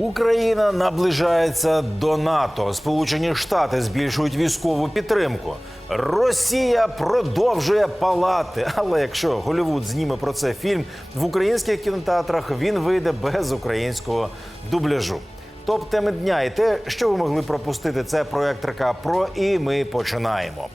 Україна наближається до НАТО. Сполучені Штати збільшують військову підтримку. Росія продовжує палати. Але якщо Голівуд зніме про це фільм в українських кінотеатрах, він вийде без українського дубляжу. Топ теми дня і те, що ви могли пропустити, це проект РК Про. І ми починаємо.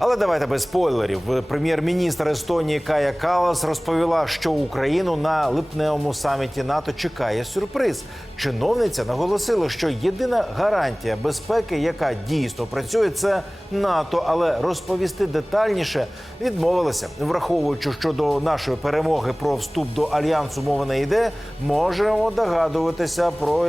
Але давайте без спойлерів. Прем'єр-міністр Естонії Кая Калас розповіла, що Україну на липневому саміті НАТО чекає сюрприз. Чиновниця наголосила, що єдина гарантія безпеки, яка дійсно працює, це НАТО. Але розповісти детальніше відмовилася, враховуючи, що до нашої перемоги про вступ до альянсу мова не йде. Можемо догадуватися про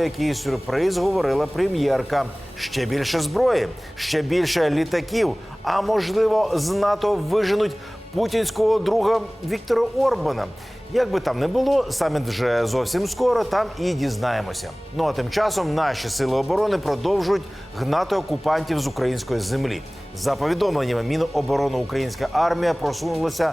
який сюрприз говорила прем'єрка. Ще більше зброї, ще більше літаків. А можливо, з НАТО виженуть путінського друга Віктора Орбана. Як би там не було, саміт вже зовсім скоро. Там і дізнаємося. Ну а тим часом наші сили оборони продовжують гнати окупантів з української землі. За повідомленнями Міноборони Українська армія просунулася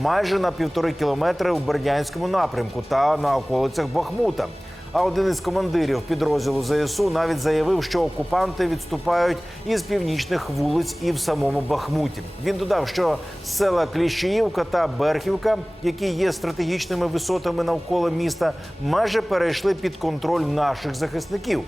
майже на півтори кілометри у Бердянському напрямку та на околицях Бахмута. А один із командирів підрозділу ЗСУ навіть заявив, що окупанти відступають із північних вулиць і в самому Бахмуті. Він додав, що села Кліщіївка та Берхівка, які є стратегічними висотами навколо міста, майже перейшли під контроль наших захисників.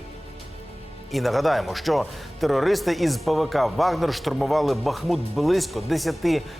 І нагадаємо, що терористи із ПВК Вагнер штурмували Бахмут близько 10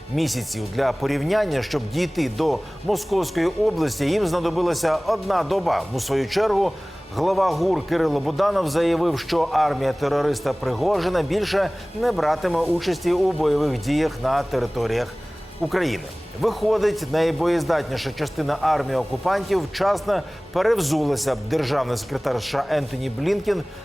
місяців. Для порівняння, щоб дійти до Московської області, їм знадобилася одна доба. У свою чергу глава ГУР Кирило Буданов заявив, що армія терориста Пригожина більше не братиме участі у бойових діях на територіях України. Виходить, найбоєздатніша частина армії окупантів вчасно перевзулася. Державний секретар США Ентоні Блінкін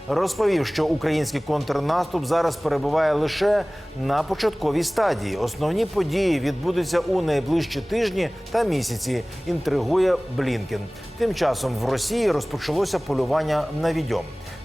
розповів, що український контрнаступ зараз перебуває лише на початковій стадії. Основні події відбудуться у найближчі тижні та місяці. Інтригує Блінкін. Тим часом в Росії розпочалося полювання на відьом.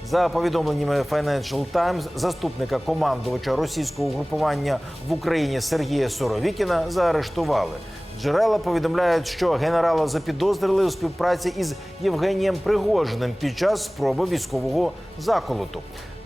За повідомленнями Financial Times, заступника командувача російського угрупування в Україні Сергія Соровікіна заарештували. Джерела повідомляють, що генерала запідозрили у співпраці із Євгенієм Пригожиним під час спроби військового заколоту.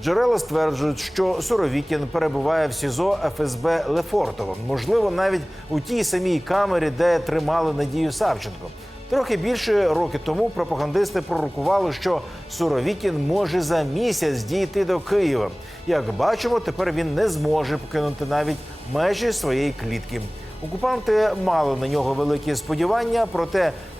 Джерела стверджують, що Суровікін перебуває в СІЗО ФСБ Лефортово, можливо, навіть у тій самій камері, де тримали Надію Савченко. Трохи більше роки тому пропагандисти пророкували, що Суровікін може за місяць дійти до Києва. Як бачимо, тепер він не зможе покинути навіть межі своєї клітки. Окупанти мали на нього великі сподівання, проте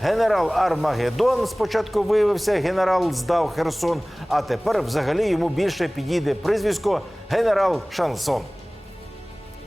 генерал Армагеддон спочатку виявився, генерал здав Херсон, а тепер взагалі йому більше підійде прізвисько генерал Шансон.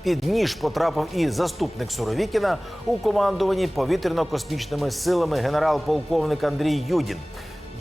Під ніж потрапив і заступник Суровікіна у командуванні повітряно-космічними силами генерал-полковник Андрій Юдін.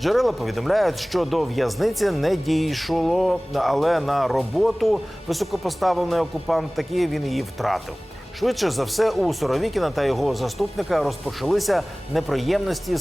Джерела повідомляють, що до в'язниці не дійшло, але на роботу високопоставлений окупант таки він її втратив. Швидше за все, у Суровікіна та його заступника розпочалися неприємності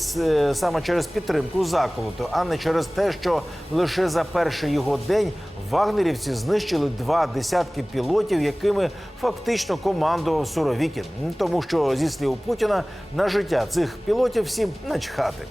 саме через підтримку заколоту, а не через те, що лише за перший його день вагнерівці знищили два десятки пілотів, якими фактично командував Суровікін. Тому що зі слів Путіна на життя цих пілотів всім начхати.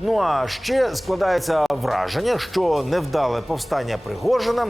Ну а ще складається враження, що невдале повстання Пригожина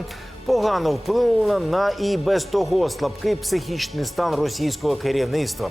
погано вплинуло на і без того слабкий психічний стан російського керівництва.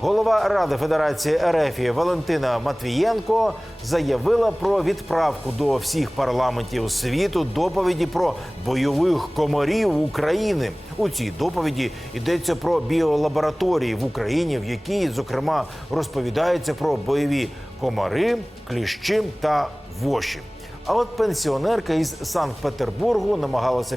Голова Ради Федерації РФ Валентина Матвієнко заявила про відправку до всіх парламентів світу доповіді про бойових комарів України. У цій доповіді йдеться про біолабораторії в Україні, в якій, зокрема, розповідається про бойові комари, кліщі та воші. А от пенсіонерка із Санкт-Петербургу намагалася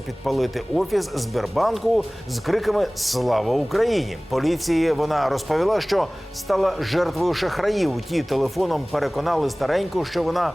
підпалити офіс Сбербанку з криками Слава Україні! Поліції вона розповіла, що стала жертвою шахраїв. Ті телефоном переконали стареньку, що вона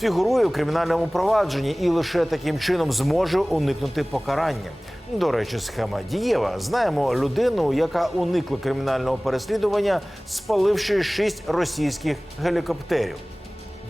фігурує у кримінальному провадженні і лише таким чином зможе уникнути покарання. До речі, схема дієва. Знаємо людину, яка уникла кримінального переслідування, спаливши шість російських гелікоптерів.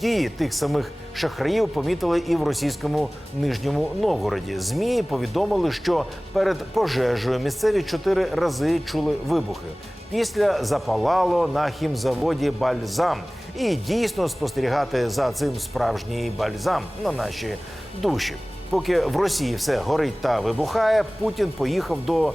Дії тих самих шахраїв помітили і в російському нижньому Новгороді. Змі повідомили, що перед пожежею місцеві чотири рази чули вибухи. Після запалало на хімзаводі Бальзам. і дійсно спостерігати за цим справжній бальзам на наші душі. Поки в Росії все горить та вибухає, Путін поїхав до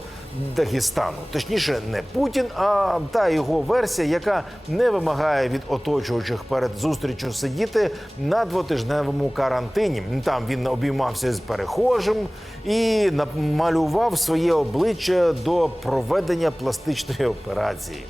Дагестану. Точніше, не Путін, а та його версія, яка не вимагає від оточуючих перед зустрічю сидіти на двотижневому карантині. Там він обіймався з перехожим і намалював своє обличчя до проведення пластичної операції.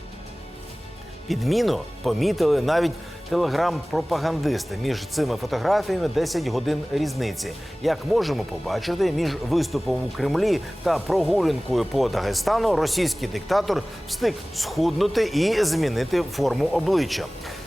Підміну помітили навіть телеграм-пропагандисти. Між цими фотографіями 10 годин різниці. Як можемо побачити, між виступом у Кремлі та прогулянкою по Дагестану російський диктатор встиг схуднути і змінити форму обличчя.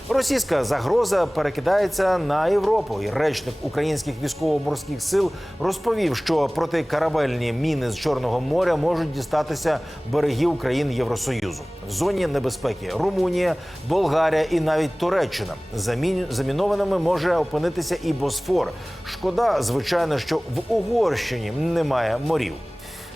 Російська загроза перекидається на Європу. І речник українських військово-морських сил розповів, що протикорабельні міни з Чорного моря можуть дістатися берегів країн Євросоюзу. В зоні небезпеки Румунія, Болгарія і навіть Туреччина. Замін... Замінованими може опинитися і Босфор. Шкода, звичайно, що в Угорщині немає морів.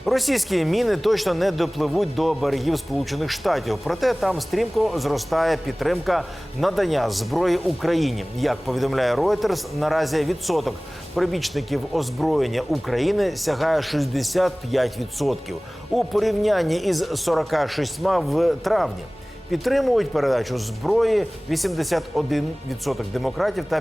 Російські міни точно не допливуть до берегів Сполучених Штатів, проте там стрімко зростає підтримка надання зброї Україні. Як повідомляє Reuters, наразі відсоток прибічників озброєння України сягає 65% у порівнянні із 46 в травні. Підтримують передачу зброї 81% демократів та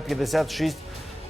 56% е,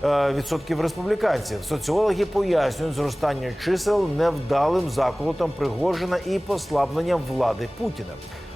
відсотків республіканців. Соціологи пояснюють зростання чисел невдалим заколотом Пригожина і послабленням влади Путіна.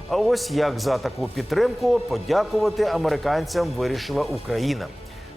А ось як за таку підтримку подякувати американцям вирішила Україна.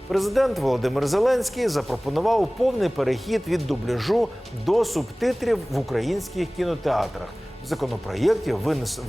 Президент Володимир Зеленський запропонував повний перехід від дубляжу до субтитрів в українських кінотеатрах. Законопроєкті,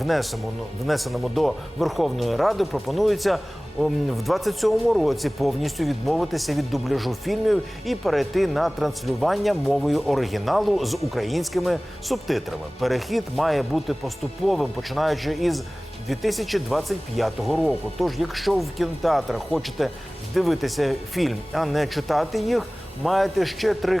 внесеному, внесеному до Верховної Ради, пропонується в 27-му році повністю відмовитися від дубляжу фільмів і перейти на транслювання мовою оригіналу з українськими субтитрами. Перехід має бути поступовим, починаючи із 2025 року. Тож, якщо в кінотеатрах хочете дивитися фільм, а не читати їх, маєте ще три,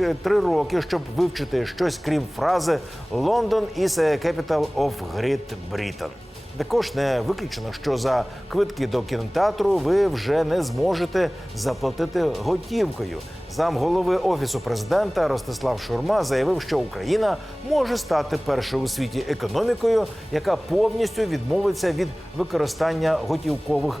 три роки, щоб вивчити щось крім фрази «London is a capital of Great Britain». Також не виключено, що за квитки до кінотеатру ви вже не зможете заплатити готівкою. Зам голови офісу президента Ростислав Шурма заявив, що Україна може стати першою у світі економікою, яка повністю відмовиться від використання готівкових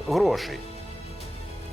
грошей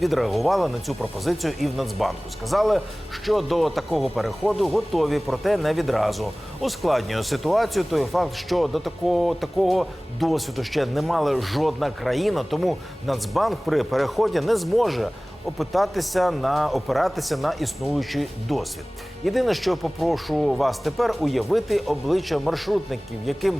відреагували на цю пропозицію і в Нацбанку. Сказали, що до такого переходу готові, проте не відразу. Ускладнює ситуацію той факт, що до такого такого досвіду ще не мала жодна країна, тому Нацбанк при переході не зможе опитатися на опиратися на існуючий досвід. Єдине, що попрошу вас тепер уявити обличчя маршрутників, яким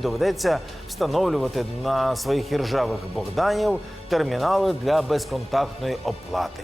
доведеться встановлювати на своїх іржавих богданів термінали для безконтактної оплати.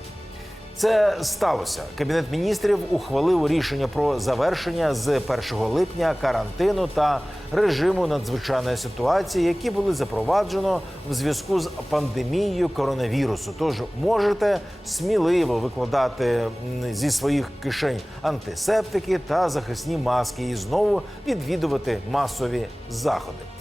Це сталося. Кабінет міністрів ухвалив рішення про завершення з 1 липня карантину та режиму надзвичайної ситуації, які були запроваджено в зв'язку з пандемією коронавірусу. Тож можете сміливо викладати зі своїх кишень антисептики та захисні маски і знову відвідувати масові заходи.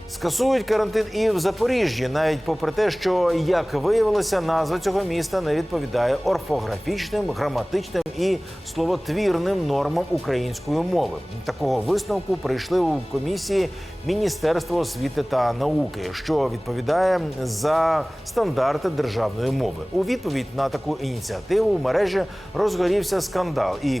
Скасують карантин і в Запоріжжі, навіть попри те, що як виявилося, назва цього міста не відповідає орфографічним, граматичним і словотвірним нормам української мови. Такого висновку прийшли у комісії Міністерства освіти та науки, що відповідає за стандарти державної мови. У відповідь на таку ініціативу в мережі розгорівся скандал, і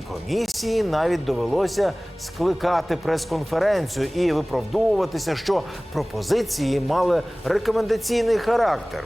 комісії навіть довелося скликати прес-конференцію і виправдовуватися, що пропозиції мали рекомендаційний характер.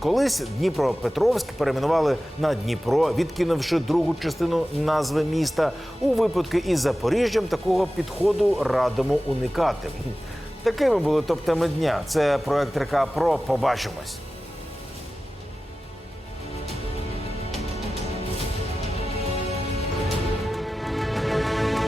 Колись Дніпропетровськ перейменували на Дніпро, відкинувши другу частину назви міста. У випадку із Запоріжжям такого підходу радимо уникати. Такими були топ-теми дня. Це проект РК Про. Побачимось.